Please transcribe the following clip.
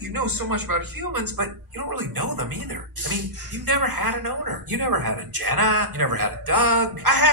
You know so much about humans, but you don't really know them either. I mean, you never had an owner. You never had a Jenna. You never had a Doug. I.